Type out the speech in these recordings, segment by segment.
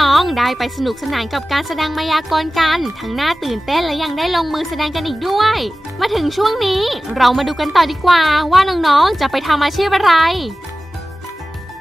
น้องๆ ได้ไปสนุกสนานกับการแสดงมายากลกัน ทั้งหน้าตื่นเต้นและยังได้ลงมือแสดงกันอีกด้วย มาถึงช่วงนี้เรามาดูกันต่อดีกว่าว่าน้องๆ จะไปทำอาชีพอะไร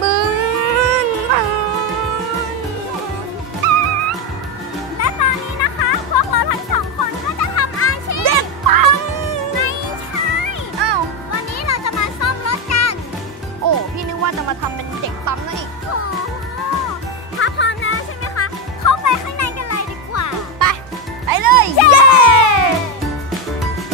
บึ้น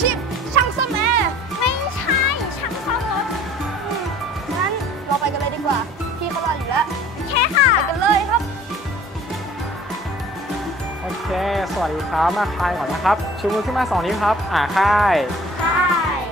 ชีพช่างซ่อมแอร์ไม่ใช่ช่างซ่อมรถงั้นเราไปกันเลยดีกว่า พี่เขารออยู่แล้วแค่ค่ะ ไปกันเลยครับ โอเค สวัสดีครับ มาคายก่อนนะครับ ชูมือขึ้นมาสองนิ้วครับ อ่าค่าย ใช่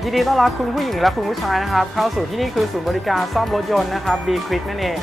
ยินดีต้อนรับคุณผู้หญิงและคุณผู้ชายนะครับ เข้าสู่ที่นี่คือศูนย์บริการซ่อมรถยนต์นะครับ B Quick นั่นเอง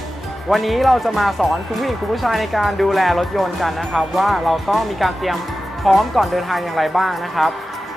วันนี้เราจะมาสอนคุณผู้หญิงคุณผู้ชายในการดูแลรถยนต์กันนะครับ ว่าเราต้องมีการเตรียมพร้อมก่อนเดินทางอย่างไรบ้างนะครับ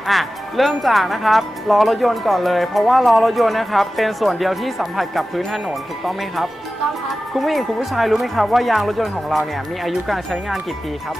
อะเริ่มจากนะครับล้อรถยนต์ก่อนเลย เพราะว่าล้อรถยนต์นะครับเป็นส่วนเดียวที่สัมผัสกับพื้นถนนถูกต้องไหมครับต้องครับคุณผู้หญิงคุณผู้ชายรู้ไหมครับว่ายางรถยนต์ของเราเนี่ยมีอายุการใช้งานกี่ปีครับ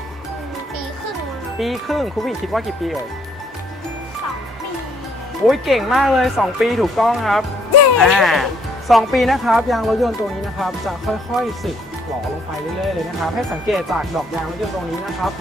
ปีครึ่งปีครึ่งคุณผู้หญิงคิดว่ากี่ปีเอ่ยสองปีโอ้ยเก่งมากเลย 2 ปีถูกต้องครับอ่าสองปีนะครับยางรถยนต์ตัวนี้นะครับจะค่อยๆสึกห ล่อลงไปเรื่อยๆเลยนะครับ ให้สังเกตจากดอกยางรถยนต์ตรงนี้นะครับ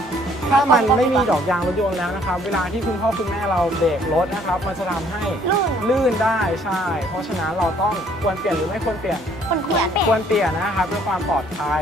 ถ้ามันไม่มีดอกยางรถยนต์แล้วนะครับ เวลาที่คุณพ่อคุณแม่เราเบรกรถนะครับ มันจะทำให้ลื่นลื่นได้ใช่ เพราะฉะนั้นเราต้องควรเปลี่ยนหรือไม่ควรเปลี่ยน คนเปลี่ยนควรเปลี่ยนนะครับเพื่อความปลอดภัย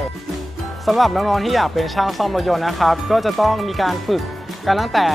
สำหรับน้องๆที่อยากเป็นช่างซ่อมรถยนต์นะครับ ก็จะต้องมีการฝึกกันตั้งแต่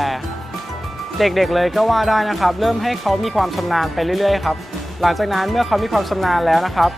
เด็กๆเลยก็ว่าได้นะครับ เริ่มให้เขามีความชำนาญไปเรื่อยๆครับหลังจากนั้นเมื่อเขามีความชำนาญแล้วนะครับ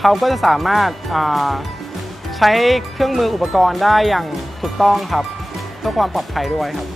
เขาก็จะสามารถอ่า ใช้เครื่องมืออุปกรณ์ได้อย่างถูกต้องครับเพื่อความปลอดภัยด้วยครับ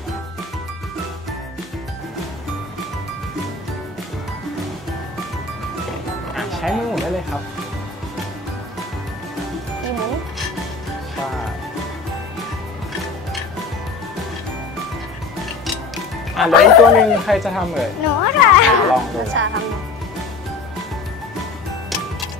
อะใช้มือหมุนได้เลยครับอีหมุนใช่อะแล้วอีกตัวหนึ่งใครจะทำเอ่ยหนูค่ะอะลองดูชาทำ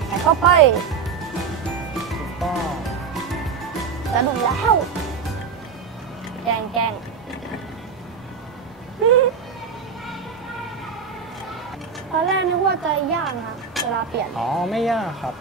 ใส่เข้าไป จะดุแล้วแกงแกงตอนแรกนึกว่าจะยากนะเวลาเปลี่ยนอ๋อไม่ยากครับ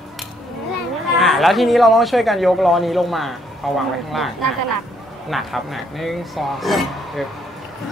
แรงนะอะคะแล้วทีนี้เราต้องช่วยกันยกล้อนี้ลงมาเอาวางไว้ข้างล่างน่าจะหนักหนักครับหนักหนึ่งสองสามอึ๊บ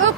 อึ๊บ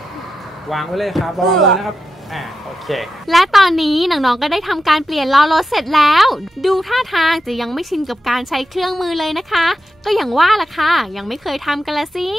วางไว้เลยครับระวังมือนะครับ อ่าโอเค และตอนนี้น้องๆก็ได้ทำการเปลี่ยนล้อรถเสร็จแล้ว ดูท่าทางจะยังไม่ชินกับการใช้เครื่องมือเลยนะคะ ก็อย่างว่าล่ะค่ะ ยังไม่เคยทำกันละสิ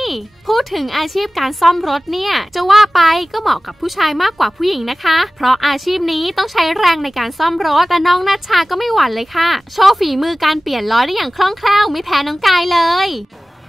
พูดถึงอาชีพการซ่อมรถเนี่ย จะว่าไปก็เหมาะกับผู้ชายมากกว่าผู้หญิงนะคะ เพราะอาชีพนี้ต้องใช้แรงในการซ่อมรถ แต่น้องนัชชาก็ไม่หวั่นเลยค่ะ โชว์ฝีมือการเปลี่ยนล้อได้อย่างคล่องแคล่วไม่แพ้น้องกายเลย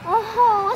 โอ้โห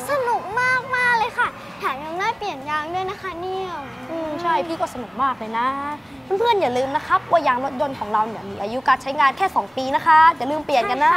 สนุกมากมากๆเลยค่ะ แถมยังได้เปลี่ยนยางด้วยนะคะเนี่ยอืมใช่พี่ก็สนุกมากเลยนะ เพื่อนๆอย่าลืมนะครับ ว่ายางรถยนต์ของเราเนี่ยมีอายุการใช้งานแค่ 2 ปีนะคะ อย่าลืมเปลี่ยนกันนะ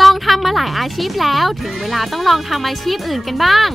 ลองทำมาหลายอาชีพแล้ว ถึงเวลาต้องลองทำอาชีพอื่นกันบ้าง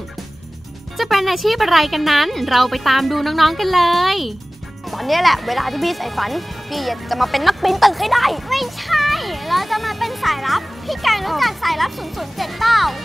จะเป็นอาชีพอะไรกันนั้น เราไปตามดูน้องๆกันเลย ตอนนี้แหละเวลาที่พี่ใส่ฝัน พี่จะมาเป็นนักปีนตึกให้ได้ ไม่ใช่ เราจะมาเป็นสายลับ พี่ไก่รู้จักสายลับ 007เปล่าอืมไม่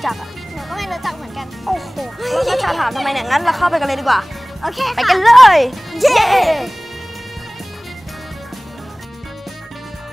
รู้จักอะ หนูก็ไม่รู้จักเหมือนกัน โอ้โหแล้วก็จะถามทำไมเนี่ยงั้นเราเข้าไปกันเลยดีกว่า โอเคไปค่ะกันเลย เย้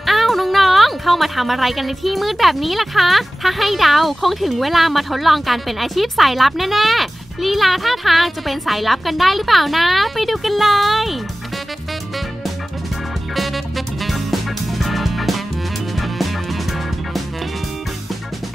อ้าวน้องๆ เข้ามาทำอะไรกันในที่มืดแบบนี้ล่ะคะ ถ้าให้เดาคงถึงเวลามาทดลองการเป็นอาชีพสายลับแน่ๆลีลาท่าทางจะเป็นสายลับกันได้หรือเปล่านะ ไปดูกันเลย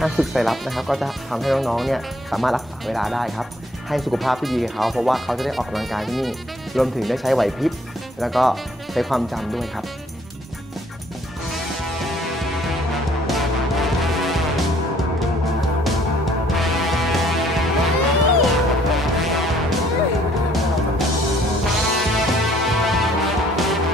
การฝึกสายลับนะครับ ก็จะทำให้น้องๆเนี่ยสามารถรักษาเวลาได้ครับ ให้สุขภาพที่ดีกับเขาเพราะว่าเขาจะได้ออกกำลังกายที่นี่ รวมถึงได้ใช้ไหวพริบ แล้วก็ใช้ความจำด้วยครับ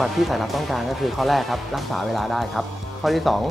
นะครับที่สายลับต้องการก็คือข้อแรกครับ รักษาเวลาได้ครับ ข้อที่สอง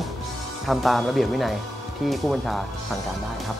ทำตามระเบียบวินัยที่ผู้บัญชาสั่งการได้ครับ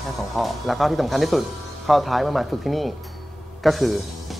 แค่สองข้อ แล้วก็ที่สำคัญที่สุดข้อท้ายเมื่อมาฝึกที่นี่ก็คือ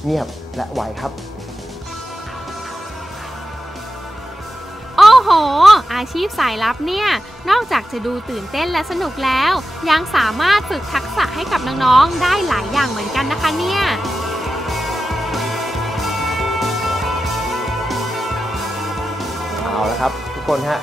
เงียบและไวครับโอ้โห อาชีพสายลับเนี่ย นอกจากจะดูตื่นเต้นและสนุกแล้ว ยังสามารถฝึกทักษะให้กับน้องๆได้หลายอย่างเหมือนกันนะคะเนี่ย เอาละครับ ทุกคนฮะ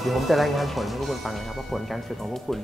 เดี๋ยวผมจะรายงานผลให้พวกคุณฟังนะครับ ว่าผลการฝึกของพวกคุณ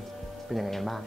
เป็นยังไงกันบ้าง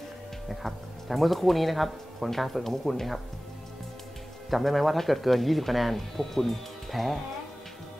นะครับจากเมื่อสักครู่นี้นะครับ ผลการฝึกของพวกคุณนะครับจำได้ไหมว่าถ้าเกิดเกิน 20 คะแนน พวกคุณแพ้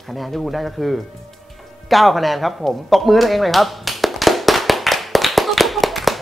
คะแนนที่พวกคุณได้ก็คือ 9 คะแนนครับ ผมตบมือตัวเองเลยครับ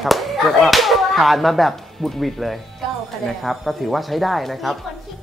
ครับเรียกว่าผ่านมาแบบบุดหวิดเลยเก้าคะแนนนะครับ ก็ถือว่าใช้ได้นะครับ มีคนขี้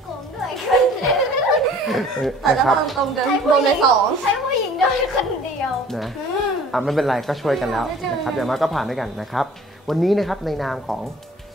แต่นะถ้าครับตรงๆกันใช้โดผู้นหไปญิงสองใช้ผู้หญิงด้วยคนเดียว นะ อืม อะไม่เป็นไรก็ช่วยกันแล้วนะครับอย่างน้อยก็ผ่านด้วยกันนะครับ วันนี้นะครับในนามของ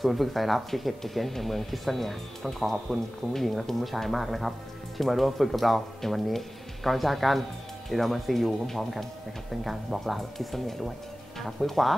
ศูนย์ฝึกสายลับ Secret Agent แห่งเมืองคิสเนียต้องขอขอบคุณคุณผู้หญิงและคุณผู้ชายมากนะครับ ที่มาร่วมฝึกกับเราในวันนี้ ก่อนจากกันเดี๋ยวเรามาซียูพร้อมๆกันนะครับ เป็นการบอกลาแบบคิสเนียด้วยนะครับมือขวา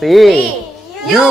C U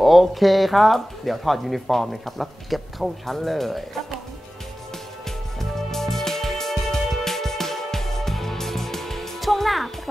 โอเคครับ เดี๋ยวถอดยูนิฟอร์มนะครับแล้วเก็บเข้าชั้นเลยช่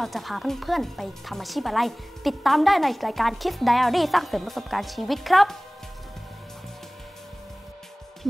เราจะพาเพื่อนๆ ไปทำอาชีพอะไร ติดตามได้ในรายการ Kids Diary สร้างเสริมประสบการณ์ชีวิตครับ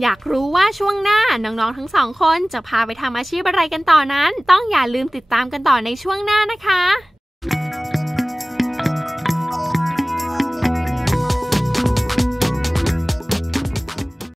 อยากรู้ว่าช่วงหน้า น้องๆ ทั้งสองคนจะพาไปทำอาชีพอะไรกันต่อนั้น ต้องอย่าลืมติดตามกันต่อในช่วงหน้านะคะ